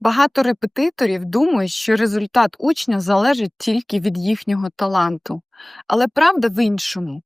Багато репетиторів думають, що результат учня залежить тільки від їхнього таланту. Але правда в іншому.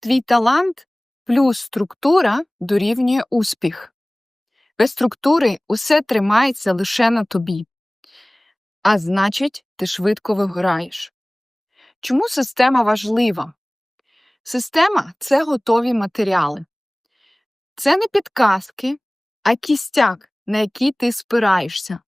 Твій талант плюс структура дорівнює успіх. Без структури усе тримається лише на тобі. А значить, ти швидко вигораєш. Чому система важлива? Система це готові матеріали. Це не підказки, а кістяк, на який ти спираєшся.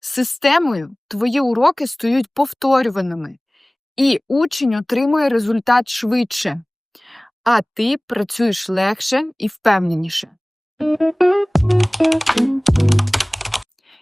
Системою твої уроки стають повторюваними, і учень отримує результат швидше, а ти працюєш легше і впевненіше.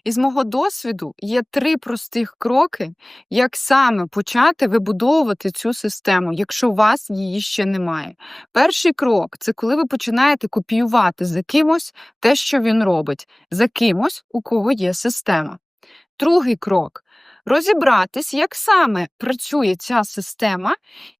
Із мого досвіду є три простих кроки, як саме почати вибудовувати цю систему, якщо у вас її ще немає. Перший крок це коли ви починаєте копіювати за кимось те, що він робить, за кимось, у кого є система. Другий крок розібратись, як саме працює ця система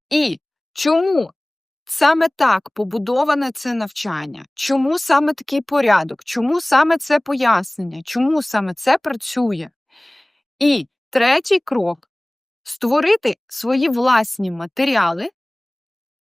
і чому саме так побудоване це навчання, чому саме такий порядок, чому саме це пояснення, чому саме це працює. І третій крок створити свої власні матеріали,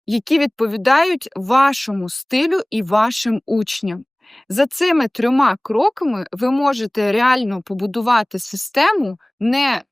які відповідають вашому стилю і вашим учням. За цими трьома кроками ви можете реально побудувати систему не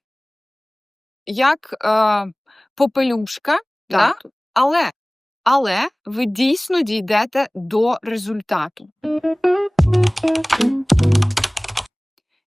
як е, попелюшка, да? але, але ви дійсно дійдете до результату.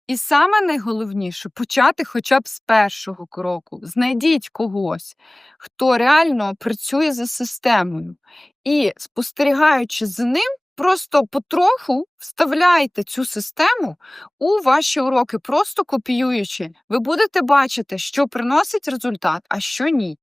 І саме найголовніше почати хоча б з першого кроку. Знайдіть когось, хто реально працює за системою. І спостерігаючи за ним, просто потроху вставляйте цю систему у ваші уроки, просто копіюючи. Ви будете бачити, що приносить результат, а що ні.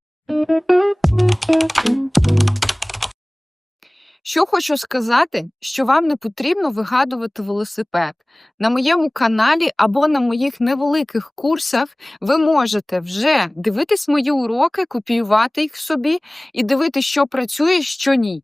Що хочу сказати, що вам не потрібно вигадувати велосипед. На моєму каналі або на моїх невеликих курсах ви можете вже дивитись мої уроки, копіювати їх собі і дивитися, що працює, що ні.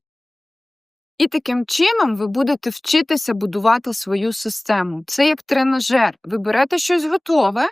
І таким чином ви будете вчитися будувати свою систему. Це як тренажер. Ви берете щось готове,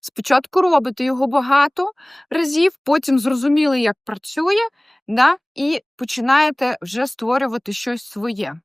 спочатку робите його багато разів, потім зрозуміли, як працює, да, і починаєте вже створювати щось своє.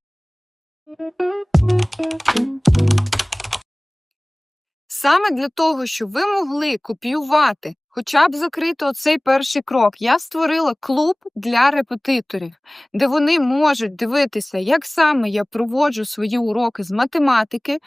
Саме для того, щоб ви могли копіювати, хоча б закрити оцей перший крок, я створила клуб для репетиторів, де вони можуть дивитися, як саме я проводжу свої уроки з математики,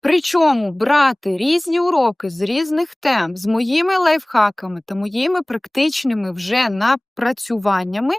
причому брати різні уроки з різних тем, з моїми лайфхаками та моїми практичними вже напрацюваннями,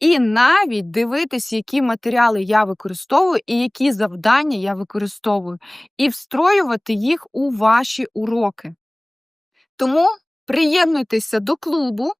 і навіть дивитись, які матеріали я використовую і які завдання я використовую, і встроювати їх у ваші уроки. Тому приєднуйтеся до клубу,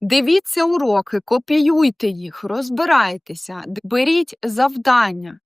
дивіться уроки, копіюйте їх, розбирайтеся, беріть завдання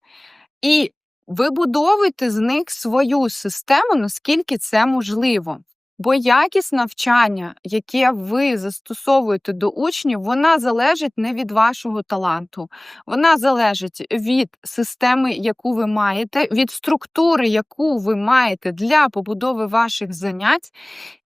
і вибудовуйте з них свою систему, наскільки це можливо. Бо якість навчання, яке ви застосовуєте до учнів, вона залежить не від вашого таланту. Вона залежить від системи, яку ви маєте, від структури, яку ви маєте для побудови ваших занять,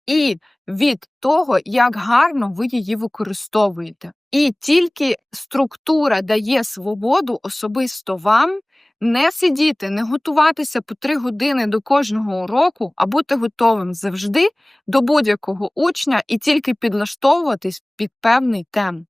і від того, як гарно ви її використовуєте. І тільки структура дає свободу особисто вам не сидіти, не готуватися по три години до кожного уроку, а бути готовим завжди до будь-якого учня і тільки підлаштовуватись під певний тем.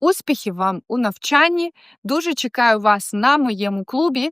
Успіхів вам у навчанні. Дуже чекаю вас на моєму клубі.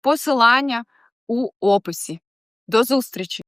Посилання у описі. До зустрічі!